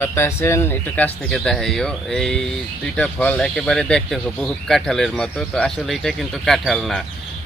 পাচ্ছেন একটু কাছ থেকে দেখাইও। এই দুইটা ফল একেবারে দেখতে হুবহুব কাঁঠালের মতো। তো আসলে এটা কিন্তু কাঁঠাল না।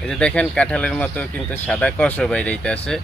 এই যে দেখেন, কাঁঠালের মতো কিন্তু সাদা কষ বাইরেইতে আছে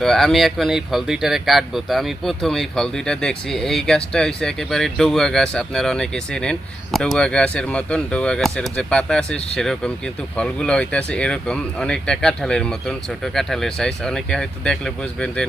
তো আমি এখন এই ফল দুইটারে কাটবো। তো আমি প্রথম এই ফল দুইটা দেখছি। এই গাছটা হয়েছে একেবারে ডৌয়া গাছ, আপনারা অনেকে চেনেন। ডৌয়া গাছের মতন, ডৌয়া গাছের যে পাতা আছে, সেরকম কিন্তু ফলগুলো হইতেছে এরকম। অনেকটা কাঁঠালের মতন, ছোট কাঁঠালের সাইজ অনেকে হয়তো দেখলে বুঝবেন যে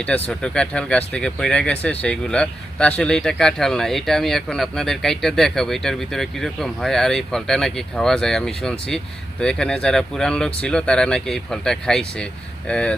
এটা ছোট কাঁঠাল, গাছ থেকে পড়ে গেছে সেইগুলা। তা আসলে এটা কাঁঠাল না, এটা আমি এখন আপনাদের কাইটটা দেখাবো, এটার ভিতরে কীরকম হয় আর এই ফলটা নাকি খাওয়া যায় আমি শুনছি। তো এখানে যারা পুরান লোক ছিল, তারা নাকি এই ফলটা খাইছে।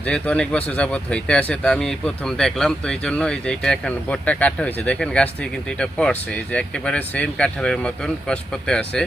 যেহেতু অনেক বছর যাবত হইতে আছে, তো আমি প্রথম দেখলাম, তো এই জন্য এই যে এটা এখন বোর্ডটা কাটা হয়েছে, দেখেন গাছ থেকে কিন্তু এটা পড়ছে, এই যে একেবারে সেম কাঁঠালের মতন কষপতে আছে,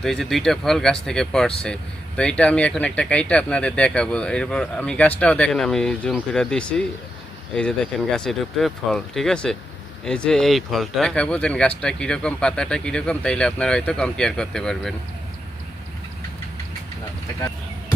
তো এই যে দুইটা ফল গাছ থেকে পড়ছে। তো এটা আমি এখন একটা কাইটা আপনাদের দেখাবো, এরপর আমি গাছটাও দেখেন, আমি জুম করে দিছি, এই যে দেখেন গাছের উপরে ফল, ঠিক আছে? এই যে এই ফলটা। দেখাবো যে গাছটা কীরকম পাতাটা কীরকম তাইলে আপনারা হয়তো কম্পেয়ার করতে পারবেন।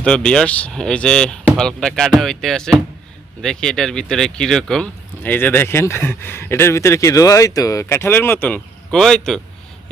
তো বিয়ার্স এই যে ফলটা কাটা হইতে আছে দেখি এটার ভিতরে কীরকম। এই যে দেখেন এটার ভিতরে কি রোয়া হইতো? কাঁঠালের মতন কোয়া হইতো?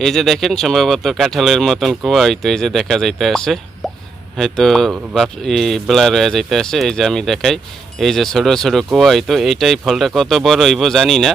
এই যে দেখেন সম্ভবত কাঁঠালের মতন কোয়া হইতো এই যে দেখা যাইতে আছে। হয়তো বাপ বেলা রয়ে যাইতে আছে এই যে আমি দেখাই। এই যে ছোট ছোট কোয়া হইতো এইটাই ফলটা কত বড় হইব জানি না।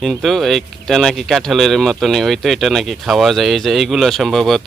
কিন্তু এইটা নাকি কাঁঠালের মতনই, ওই তো এটা নাকি খাওয়া যায়। এই যে এইগুলো সম্ভবত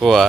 কোয়া।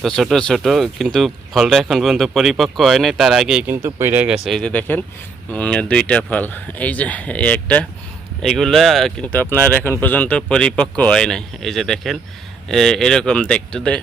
তো ছোট ছোট, কিন্তু ফলটা এখন পর্যন্ত পরিপক্ক হয় নাই তার আগেই কিন্তু পড়ে গেছে। এই যে দেখেন দুইটা ফল। এই যে এই একটা, এগুলা কিন্তু আপনার এখন পর্যন্ত পরিপক্ক হয় নাই। এই যে দেখেন এরকম দেখতে দে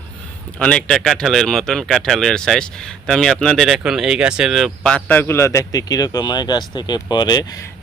অনেকটা কাঁঠালের মতন, কাঁঠালের সাইজ তো আমি আপনাদের এখন এই গাছের পাতাগুলো দেখতে কীরকম হয়, গাছ থেকে পরে,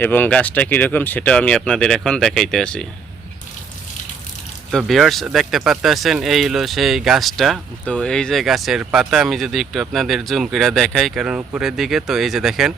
এবং গাছটা কীরকম সেটাও আমি আপনাদের এখন দেখাইতে আসি। তো বিয়ার্স দেখতে পাচ্ছেন এই হলো সেই গাছটা। তো এই যে গাছের পাতা, আমি যদি একটু আপনাদের জুম করে দেখাই, কারণ উপরের দিকে, তো এই যে দেখেন,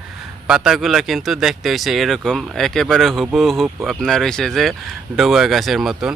পাতাগুলা কিন্তু দেখতে হয়েছে এরকম। একেবারে হুবহুব আপনার হয়েছে যে ডৌয়া গাছের মতন।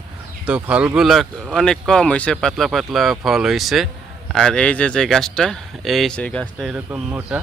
তো ফলগুলা অনেক কম হয়েছে পাতলা পাতলা ফল হয়েছে আর এই যে যে গাছটা, এই সেই গাছটা এরকম মোটা।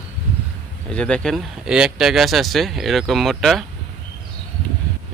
এই যে দেখেন, এই একটা গাছ আছে এরকম মোটা।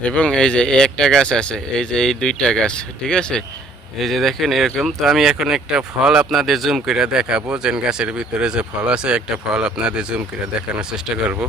এবং এই যে, এই একটা গাছ আছে, এই যে, এই দুইটা গাছ, ঠিক আছে? এই যে দেখেন এরকম। তো আমি এখন একটা ফল আপনাদের জুম করে দেখাবো যে গাছের ভিতরে যে ফল আছে, একটা ফল আপনাদের জুম করে দেখানোর চেষ্টা করব।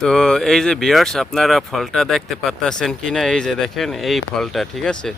তো এই যে বিয়ার্স আপনারা ফলটা দেখতে পাচ্ছেন কি না এই যে দেখেন, এই ফলটা, ঠিক আছে?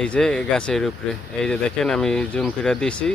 এই যে গাছের উপরে, এই যে দেখেন আমি জুম করে দিছি,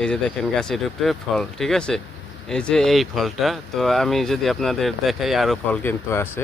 এই যে দেখেন গাছের উপরে ফল, ঠিক আছে? এই যে এই ফলটা, তো আমি যদি আপনাদের দেখাই আরও ফল কিন্তু আছে।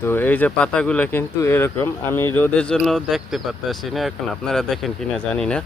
তো এই যে পাতাগুলো কিন্তু এরকম, আমি রোদের জন্য দেখতে পাচ্ছি না, এখন আপনারা দেখেন কি না জানি না।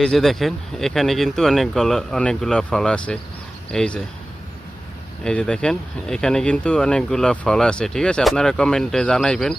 এই যে দেখেন, এখানে কিন্তু অনেকগুলো অনেকগুলো ফল আছে। এই যে এই যে দেখেন, এখানে কিন্তু অনেকগুলো ফল আছে, ঠিক আছে? আপনারা কমেন্টে জানাইবেন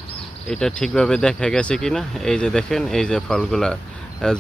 এটা ঠিকভাবে দেখা গেছে কিনা? এই যে দেখেন, এই যে ফলগুলা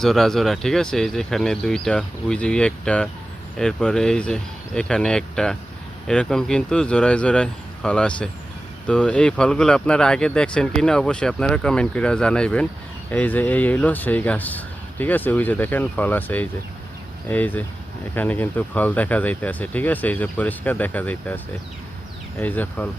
জোড়া জোড়া, ঠিক আছে? এই যে এখানে দুইটা, ওই যে একটা, এরপরে এই যে এখানে একটা, এরকম কিন্তু জোড়ায় জোড়ায় ফল আছে। তো এই ফলগুলো আপনারা আগে দেখছেন কিনা অবশ্যই আপনারা কমেন্ট করে জানাইবেন। এই যে এই হইল সেই গাছ, ঠিক আছে? ওই যে দেখেন ফল আছে, এই যে এই যে এখানে কিন্তু ফল দেখা যাইতে আছে ঠিক আছে? এই যে পরিষ্কার দেখা যাইতে আছে এই যে ফল,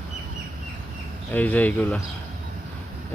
এই যে এইগুলা।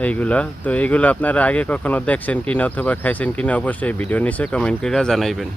এইগুলা। তো এইগুলো আপনারা আগে কখনো দেখছেন কিনা অথবা খাইছেন কিনা অবশ্যই ভিডিও নিচে কমেন্ট করে জানাইবেন।